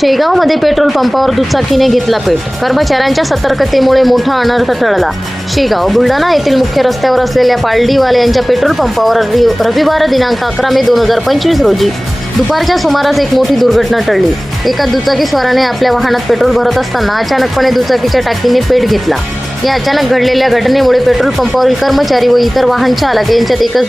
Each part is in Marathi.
शेगावमध्ये पेट्रोल पंपावर दुचाकीने घेतला पेट. कर्मचाऱ्यांच्या सतर्कतेमुळे मोठा अनर्थ टळला. शेगाव बुलढाणा येथील मुख्य रस्त्यावर असलेल्या पालडीवाले यांच्या पेट्रोल पंपावर रवि- रविवार दिनांक अकरा मे दोन हजार पंचवीस रोजी दुपारच्या सुमारास एक मोठी दुर्घटना टळली. एका दुचाकी स्वाराने आपल्या वाहनात पेट्रोल भरत असताना अचानकपणे दुचाकीच्या टाकीने पेट घेतला. या अचानक घडलेल्या घटनेमुळे पेट्रोल पंपावरील कर्मचारी व इतर वाहन चालक यांच्यात एकच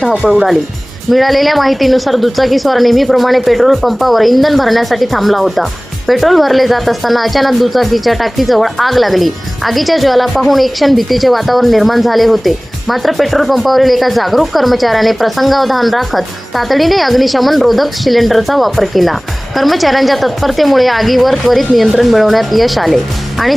धावपळ उडाली. मिळालेल्या माहितीनुसार दुचाकीस्वार नेहमीप्रमाणे पेट्रोल पंपावर इंधन भरण्यासाठी थांबला होता. पेट्रोल भरले जात असताना अचानक दुचाकीच्या टाकीजवळ आग लागली. आगीच्या ज्वाला पाहून एक क्षण भीतीचे वातावरण निर्माण झाले होते. मात्र पेट्रोल पंपावरील एका जागरूक कर्मचाऱ्याने प्रसंगावधान राखत तातडीने अग्निशमन रोधक सिलेंडरचा वापर केला. कर्मचाऱ्यांच्या तत्परतेमुळे आगीवर त्वरित नियंत्रण मिळवण्यात यश आले आणि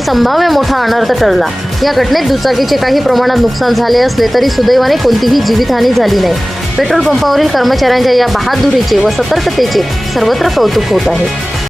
संभाव्य मोठा अनर्थ टळला. या घटनेत दुचाकीचे काही प्रमाणात नुकसान झाले असले तरी सुदैवाने कोणतीही जीवितहानी झाली नाही. पेट्रोल पंपावरील कर्मचाऱ्यांच्या या बहादुरीचे व सतर्कतेचे सर्वत्र कौतुक होत आहे.